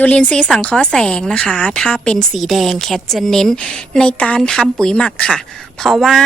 จุลินทรีย์สังเคราะห์แสงนะคะ ถ้าเป็นสีแดงแคทจะเน้นในการทำปุ๋ยหมักค่ะ เพราะว่า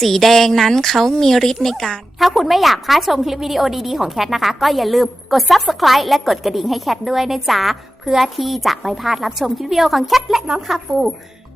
สีแดงนั้นเขามีฤทธิ์ในการ ถ้าคุณไม่อยากพลาดชมคลิปวิดีโอดีๆของแคทนะคะ ก็อย่าลืมกด subscribe และกดกระดิ่งให้แคทด้วยนะจ๊ะ เพื่อที่จะไม่พลาดรับชมคลิปวิดีโอของแคทและน้องคาปู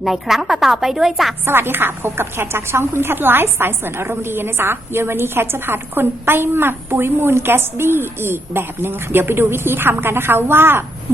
ในครั้งต่อๆไปด้วยจ้ะ สวัสดีค่ะ พบกับแคทจากช่องคุณแคทไลฟ์สายสวนอารมณ์ดีนะจ๊ะเดี๋ยวันนี้แคทจะพาทุกคนไปหมักปุ๋ยมูลแกสบี้อีกแบบหนึ่งค่ะเดี๋ยวไปดูวิธีทำกันนะคะว่า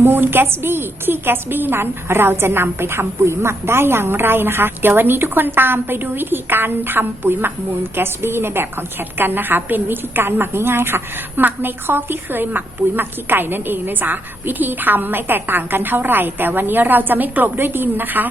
มูลแกสบี้ที่แกสบี้นั้นเราจะนำไปทำปุ๋ยหมักได้อย่างไรนะคะ เดี๋ยววันนี้ทุกคนตามไปดูวิธีการทำปุ๋ยหมักมูลแกสบี้ในแบบของแคทกันนะคะ เป็นวิธีการหมักง่ายๆค่ะ หมักในคอกที่เคยหมักปุ๋ยหมักขี้ไก่นั่นเองนะจ๊ะวิธีทำไม่แตกต่างกันเท่าไหร่ แต่วันนี้เราจะไม่กลบด้วยดินนะคะ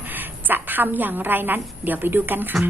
จะทำอย่างไรนั้น เดี๋ยวไปดูกันค่ะ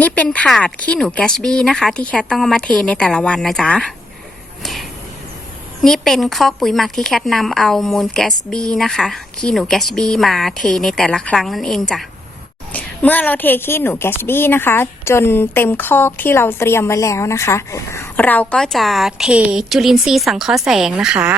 นี่เป็นถาดขี้หนูแกชบี้นะคะ ที่แคทต้องเอามาเทในแต่ละวันนะจ๊ะ นี่เป็นคอกปุ๋ยหมักที่แคทนำเอามูลแกสบี้นะคะขี้หนูแกชบี้มาเทในแต่ละครั้งนั่นเองจ้ะเมื่อเราเทขี้หนูแกชบี้นะคะ จนเต็มคอกที่เราเตรียมไว้แล้วนะคะ เราก็จะเทจุลินทรีย์สังเคราะห์แสงนะคะ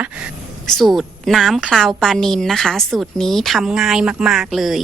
สูตรน้ำคลาวปานินนะคะ สูตรนี้ทำง่ายมาก ๆเลย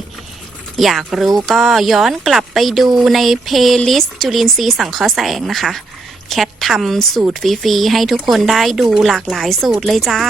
อยากรู้ก็ย้อนกลับไปดูในเพลย์ลิสต์จุลินทรีย์สังเคราะห์แสงนะคะ แคททำสูตรฟรีๆให้ทุกคนได้ดูหลากหลายสูตรเลยจ้า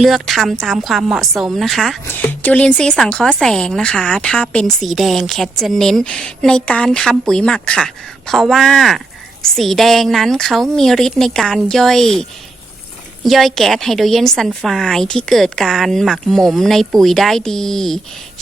เลือกทำตามความเหมาะสมนะคะ จุลินทรีย์สังเคราะห์แสงนะคะ ถ้าเป็นสีแดงแคทจะเน้นในการทำปุ๋ยหมักค่ะ เพราะว่าสีแดงนั้นเขามีฤทธิ์ในการย่อย ย่อยแก๊สไฮโดรเจนซัลไฟด์ที่เกิดการหมักหมมในปุ๋ยได้ดี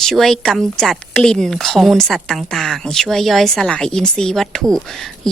ช่วยกำจัดกลิ่นของมูลสัตว์ต่างๆ ช่วยย่อยสลายอินทรีย์วัตถุ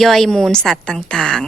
ย่อยมูลสัตว์ต่าง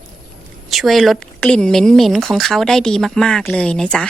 ๆ ช่วยลดกลิ่นเหม็นๆของเขาได้ดีมากๆเลยนะจ๊ะ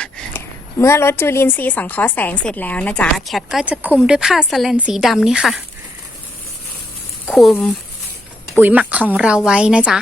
เมื่อลดจุลินทรีย์สังเคราะห์แสงเสร็จแล้วนะจ๊ะแคทก็จะคลุมด้วยผ้าสแลนสีดำนี่ค่ะ คลุมปุ๋ยหมักของเราไว้นะจ๊ะ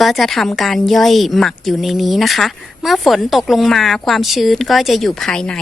ก็จะทำการย่อยหมักอยู่ในนี้นะคะ เมื่อฝนตกลงมาความชื้นก็จะอยู่ภายใน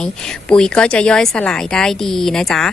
ปุ๋ยก็จะย่อยสลายได้ดีนะจ๊ะ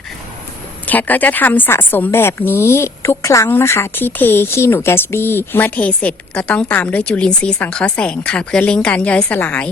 แคทก็จะทำสะสมแบบนี้ทุกครั้งนะคะ ที่เทขี้หนูแกสบี้ เมื่อเทเสร็จก็ต้องตามด้วยจุลินทรีย์สังเคราะห์แสงค่ะ เพื่อเร่งการย่อยสลาย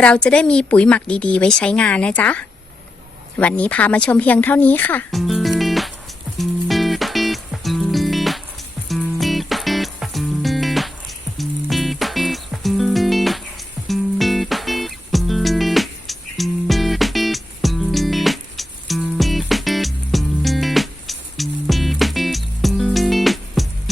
เราจะได้มีปุ๋ยหมักดีๆ ไว้ใช้งานนะจ๊ะ วันนี้พามาชมเพียงเท่านี้ค่ะ